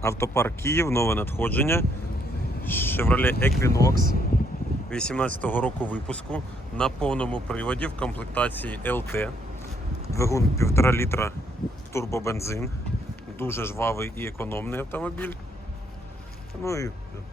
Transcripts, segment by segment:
Автопарк Київ, нове надходження. Chevrolet Equinox 18-го року випуску на повному приводі в комплектації LT. Двигун 1,5 літра турбобензин. Дуже жвавий і економний автомобіль. Ну і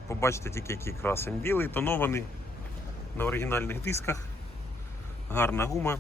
побачите тільки який красень. Білий, тонований на оригінальних дисках. Гарна гума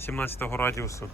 17-го радіусу.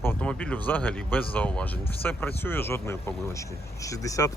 По автомобілю взагалі без зауважень. Все працює, жодної помилочки. 60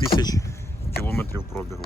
тисяч кілометрів пробігу.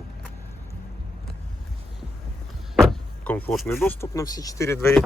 Комфортний доступ на всі 4 двері.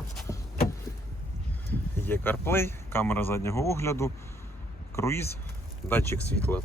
Є CarPlay, камера заднього огляду, круїз, датчик світла.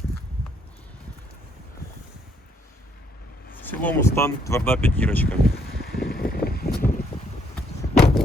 В цілому стан тверда п'ятірочка.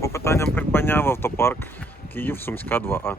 По питанням придбання в автопарк Київ Сумська 2А.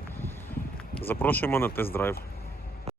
Запрошуємо на тест-драйв.